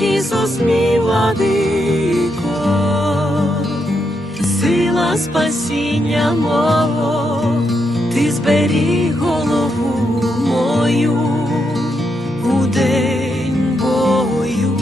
Ісус мій владико, сила спасіння мого, ти зберіг голову мою у день бою.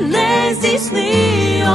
Не здійсни,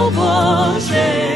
о Боже,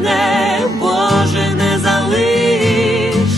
мене, Боже, не залиш,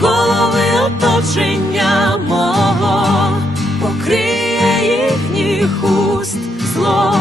голови оточення мого, покриє їхніх уст зло,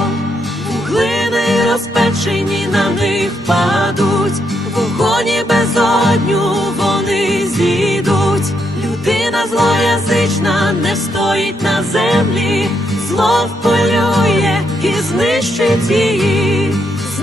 вуглини розпечені на них падуть, вогонь і безодню вони зійдуть. Людина злоязична не стоїть на землі, зло вполює і знищить її.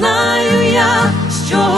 Що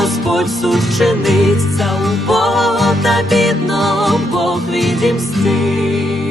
Господь суд чинить за убого та бідного Бог відімстить.